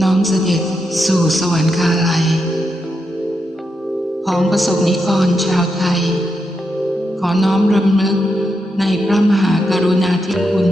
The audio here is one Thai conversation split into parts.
น้อมเสด็จสู่สวรรคาลัย ของประสบนิกรชาวไทย ขอน้อมรำลึกในพระมหากรุณาธิคุณ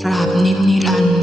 ตราบนิจนิรันดร์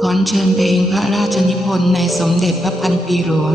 ขอเชิญเพลงพระราชนิพนธ์ในสมเด็จพระพันปีหลวง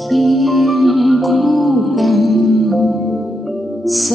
เคียงคู่กันแ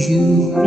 อยู่ใก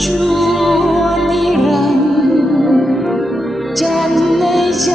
ชั่วนิรันดร์จันในใจ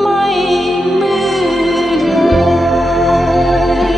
ไม่มืดเลย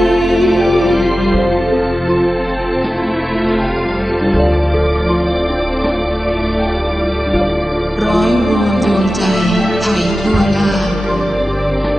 ร้อยรวมดวงใจไทยทั่วลาด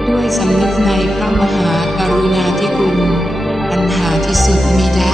ด้วยสำนึกในพระมหากรุณาธิคุณอันหาที่สุดมิได้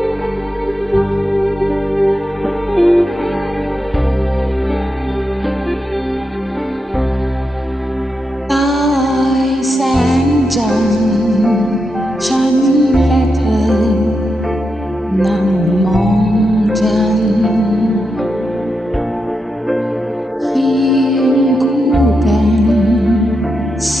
แส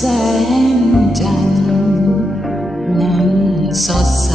งจันทร์นั้นสดใส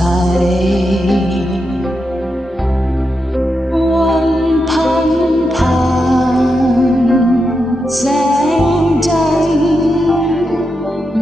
วันพันผ่านแสงจันทร์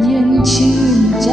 ยังชื่นใจ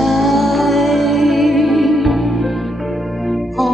ขอ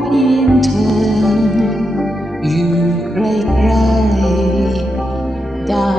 เพียงเธอ อยู่ใกล้ๆได้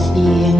เคียง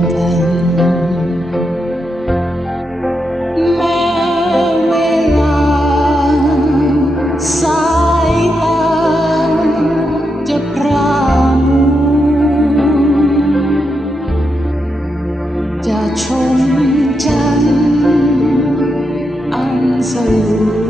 salud.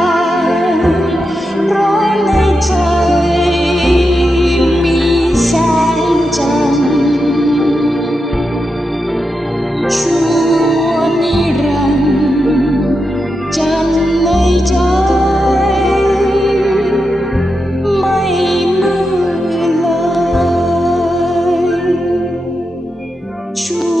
true.